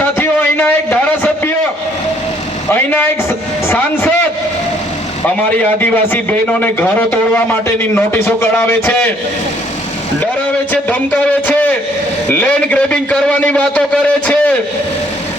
સાથીઓ, અહીંના એક ધારાસભ્ય, અહીંના એક સાંસદ અમારી આદિવાસી બહેનોને ઘરો તોડવા માટેની નોટિસો કઢાવે છે, ડરાવે છે, ધમકાવે છે, લેન્ડ ગ્રેબિંગ કરવાની વાતો કરે છે.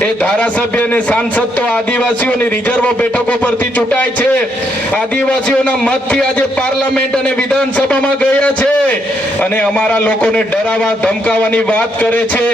એ ધારાસભ્ય અને સાંસદ તો પરથી ચૂંટાય છે. આદિવાસીઓના મતથી આજે પાર્લામેન્ટ અને વિધાનસભામાં ગયા છે. ધમકાવવાની વાત કરે છે.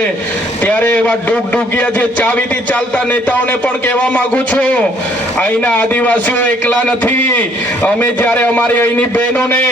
ત્યારે એવા ડૂગડૂગિયા જે ચાવીથી ચાલતા નેતાઓને પણ કહેવા માંગુ છું, અહીંના આદિવાસીઓ એકલા નથી. અમે જ્યારે અમારી અહીંની બહેનોને,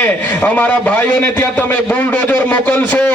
અમારા ભાઈઓને ત્યાં તમે બુલડોઝર મોકલશો,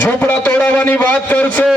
ઝૂંપડા તોડાવવાની વાત કરશો,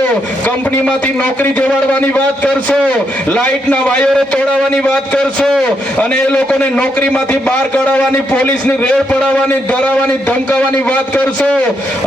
કંપનીમાંથી નોકરી જવાડવાની વાત કરશો, લાઇટના વાયરો તોડાવવાની વાત કરશો અને એ લોકોને નોકરીમાંથી બહાર કાઢવાની, પોલીસની રેડ પડાવવાની ધરાવવાની ધમકાવવાની વાત કરશો.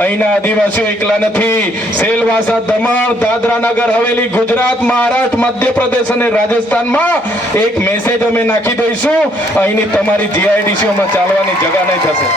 અહીંના આદિવાસીઓ એકલા નથી. સેલવાસા, દમણ દાદરા નગર હવેલી, ગુજરાત, મહારાષ્ટ્ર, મધ્યપ્રદેશ અને રાજસ્થાનમાં એક મેસેજ અમે નાખી દઈશું. અહીંની તમારી જીઆઈડીસીઓમાં ચાલવાની જગા નહીં થશે.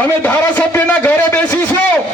અમે ધારાસભ્યના ઘરે બેસીશું.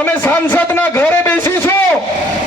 અમે સાંસદના ઘરે બેસીશું.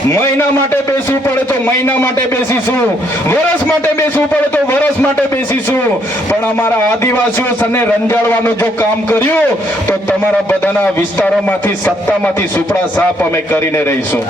મહિના માટે બેસવું પડે તો મહિના માટે બેસીશું. વર્ષ માટે બેસવું પડે તો વર્ષ માટે બેસીશું. પણ અમારા આદિવાસીઓ સને રંજાડવાનું જો કામ કર્યું, તો તમારા બધાના વિસ્તારોમાંથી, સત્તામાંથી સુપડા સાફ અમે કરીને રહીશું.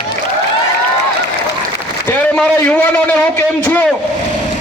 ત્યારે મારા યુવાનોને હું કેમ છું?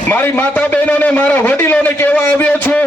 મારી માતા બહેનોને મારા વડીલોને કહેવા આવ્યો છું,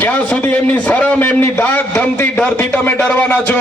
ક્યાં સુધી એમની શરમ, એમની દાગ ધમતી ડરથી તમે ડરવાના છો?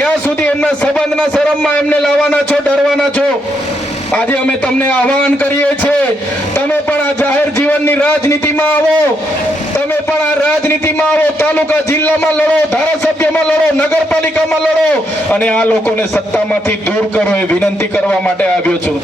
ક્યાં સુધી એમના સંબંધના શરમમાં એમને લાવવાના છો, ડરવાના છો, આજે અમે તમને આહવાન કરીએ છીએ, તમે પણ આ જાહેર જીવનની રાજનીતિમાં આવો, તમે પણ આ રાજનીતિમાં આવો, તાલુકા જિલ્લામાં લડો, ધારાસભ્યમાં લડો, નગરપાલિકામાં લડો, અને આ લોકોને સત્તામાંથી દૂર કરો એ વિનંતી કરવા માટે આવ્યો છું.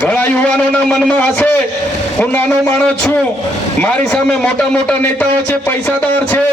ઘણા યુવાનોના મનમાં હશે. હું નાનો માણસ છું. મારી સામે મોટા મોટા નેતાઓ છે, પૈસાદાર છે.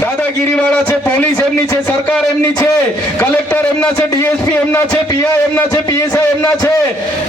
દાદાગીરીવાળા છે, પોલીસ એમની છે, સરકાર એમની છે, કલેક્ટર એમના છે, ડીએસપી એમના છે, પીઆઈ એમના છે, પીએસઆઈ એમના છે.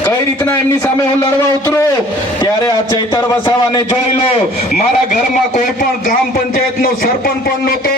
કઈ રીતના એમની સામે હું લડવા ઉતરું, ત્યારે આ ચૈતર વસાવાને જોઈ લો. મારા ઘરમાં કોઈ પણ ગ્રામ પંચાયતનો સરપંચ પણ નહોતો.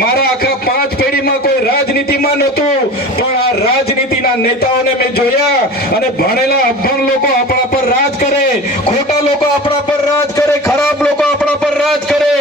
મારા આખા પાંચ પેઢીમાં કોઈ રાજનીતિમાં નહોતું. પણ આ રાજનીતિના નેતાઓને મેં જોયા અને ભણેલા અભણ લોકો આપણા પર રાજ કરે ખોટા લોકો આપણા પર રાજ કરે ખરાબ લોકો આપણા પર રાજ કરે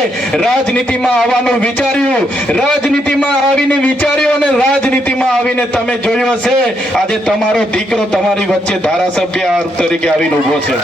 રાજનીતિમાં આવવાનું વિચાર્યું, રાજનીતિમાં આવીને વિચાર્યું અને રાજનીતિમાં આવીને તમે જોયું હશે. આજે તમારો દીકરો તમારી વચ્ચે ધારાસભ્ય તરીકે આવીને ઊભો છે.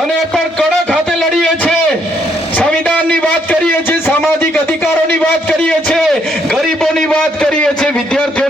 અને પણ કડક હાથે લડીએ છીએ. સંવિધાનની વાત કરીએ છીએ, સામાજિક અધિકારોની વાત કરીએ છીએ ગરીબોની વાત કરીએ છીએ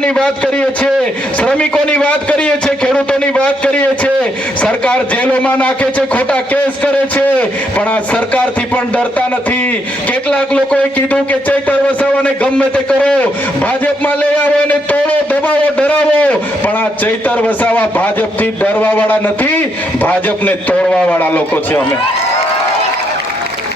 વિદ્યાર્થીઓની વાત કરીએ છીએ, શ્રમિકોની વાત કરીએ છીએ, ખેડૂતોની વાત કરીએ છીએ. સરકાર જેલોમાં નાખે છે, ખોટા કેસ કરે છે. પણ આ સરકારથી પણ ડરતા નથી. કેટલાક લોકોએ કીધું કે ચૈતર વસાવાને ગમે તે કરો. ભાજપમાં લઈ આવો અને તોડો, દબાવો, ડરાવો. પણ આ ચૈતર વસાવા ભાજપથી ડરવા વાળા નથી. ભાજપને તોડવા વાળા લોકો છે અમે.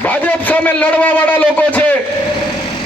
ભાજપ સામે લડવા વાળા લોકો છે.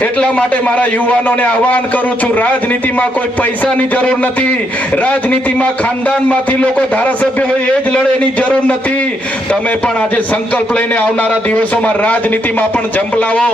એટલા માટે મારા યુવાનોને આહવાન કરું છું, રાજનીતિમાં કોઈ પૈસાની જરૂર નથી, રાજનીતિમાં ખાનદાનમાંથી લોકો ધારાસભ્ય હોય એ જ લડેની જરૂર નથી. તમે પણ આજે સંકલ્પ લઈને આવનારા દિવસોમાં રાજનીતિમાં પણ ઝંપલાવો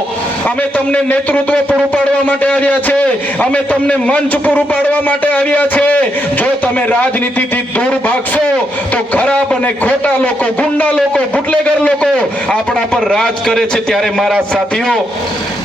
અમે તમને નેતૃત્વ પૂરું પાડવા માટે આવ્યા છે. અમે તમને મંચ પૂરું પાડવા માટે આવ્યા છે. જો તમે રાજનીતિથી દૂર ભાગશો, તો ખરાબ અને ખોટા લોકો, ગુંડા લોકો, બુટલેગર લોકો આપણા પર રાજ કરે છે ત્યારે મારા સાથીઓ.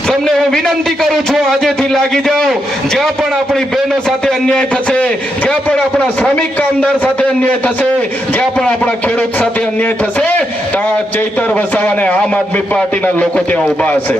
તમને હું વિનંતી કરું છું, આજેથી લાગી જાઓ. જ્યાં પણ આપણી બહેનો સાથે અન્યાય થશે, જ્યાં પણ આપણા શ્રમિક કામદાર સાથે અન્યાય થશે, જ્યાં પણ આપણા ખેડૂત સાથે અન્યાય થશે ત્યાં ચૈતર વસાવાને આમ આદમી પાર્ટીના લોકો ત્યાં ઊભા હશે.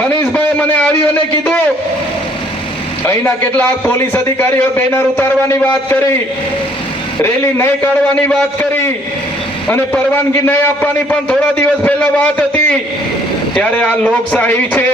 મનીષભાઈ, મને આવ્યું કીધું, અહીંના કેટલાક પોલીસ અધિકારીઓ બેનર ઉતારવાની વાત કરી, રેલી નહીં કાઢવાની વાત કરી, અને પરવાનગી નહીં આપવાની પણ થોડા દિવસ પહેલા વાત હતી. આ લોકશાહી છે,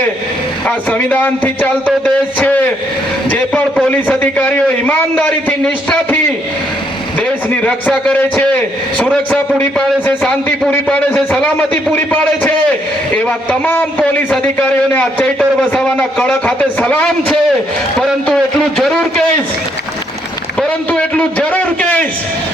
આ સંવિધાનથી ચાલતો દેશ છે, જે પણ પોલીસ અધિકારીઓ ઈમાનદારીથી, નિષ્ઠાથી દેશની રક્ષા કરે છે, સુરક્ષા પૂરી પાડે છે, શાંતિ પૂરી પાડે છે, સલામતી પૂરી પાડે છે, એવા તમામ પોલીસ અધિકારીઓને આ ચૈતર વસાવાના કડક હાથે સલામ છે. પરંતુ એટલું જરૂર કહીશ, પરંતુ એટલું જરૂર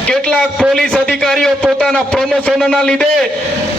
કેટલાક પોલીસ અધિકારીઓ પોતાના પ્રમોશનના લીધે,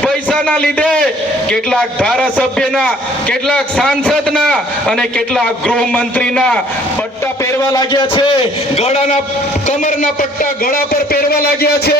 પૈસાના લીધે, કેટલાક ધારાસભ્યના, કેટલાક સાંસદના અને કેટલાક ગૃહમંત્રીના પટ્ટા પહેરવા લાગ્યા છે. ગળાના, કમરના પટ્ટા ગળા પર પહેરવા લાગ્યા છે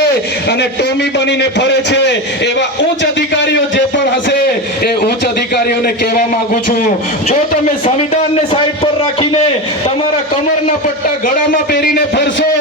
અને ટોમી બનીને ફરે છે. એવા ઉચ્ચ અધિકારીઓ જે પણ હશે, એ ઉચ્ચ અધિકારીઓને કહેવા માંગુ છું. જો તમે સંવિધાનને સાઈડ પર રાખીને તમારા કમરના પટ્ટા ગળામાં પહેરીને ફરશો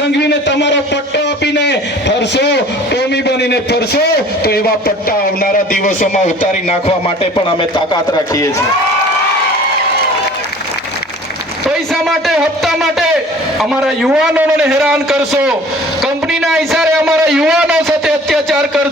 સંઘવીને તમારો પટ્ટો આપીને ફરશો, ટોમી બનીને ફરશો, તો એવા પટ્ટા આવનારા દિવસોમાં ઉતારી નાખવા માટે પણ અમે તાકાત રાખીએ છીએ. પૈસા માટે, હપ્તા માટે અમારા યુવાનોને હેરાન કરશો. કંપનીના ઇશારે અમારા યુવાનો સાથે અત્યાચાર કરશો.